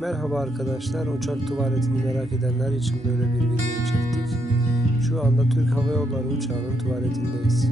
Merhaba arkadaşlar, uçak tuvaletini merak edenler için böyle bir video çektik. Şu anda Türk Hava Yolları uçağının tuvaletindeyiz.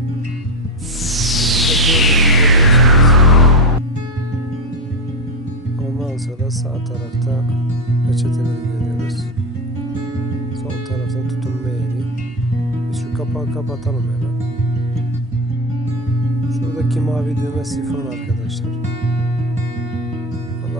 Ondan sonra sağ tarafta peçeteleri görüyoruz. Sol tarafta tutunma yeri. Şu kapağı kapatalım hemen. Şuradaki mavi düğme sifon arkadaşlar.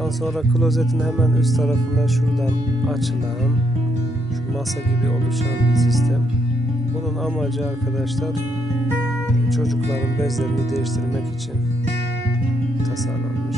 Ondan sonra klozetin hemen üst tarafında şuradan açılan şu masa gibi oluşan bir sistem. Bunun amacı arkadaşlar çocukların bezlerini değiştirmek için tasarlanmış.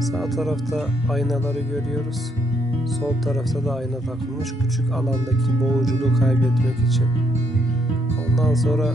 Sağ tarafta aynaları görüyoruz. Sol tarafta da ayna takılmış küçük alandaki boğuculuğu kaybetmek için. Ondan sonra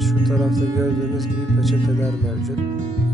şu tarafta gördüğünüz gibi peçeteler mevcut.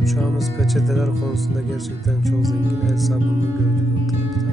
Uçağımız peçeteler konusunda gerçekten çok zengin. El sabununu gördük o tarafta.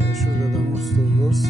Ee, şurada da musluğumuz.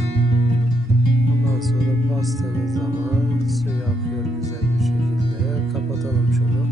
Ondan sonra bastığınız zaman suyu akıyor güzel bir şekilde. Kapatalım şunu.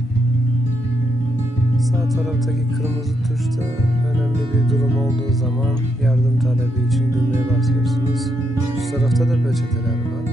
Sağ taraftaki kırmızı tuşta önemli bir durum olduğu zaman yardım talebi için düğmeye basıyorsunuz. Üst tarafta da peçeteler var.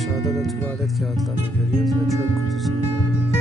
Aşağıda da tuvalet kağıtlarını görüyoruz ve çöp kutusunu görüyoruz.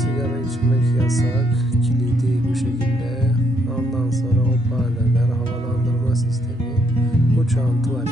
Sigara içmek yasak, kilidi bu şekilde. Ondan sonra hoparlörler, havalandırma sistemi, uçağın tuvaleti.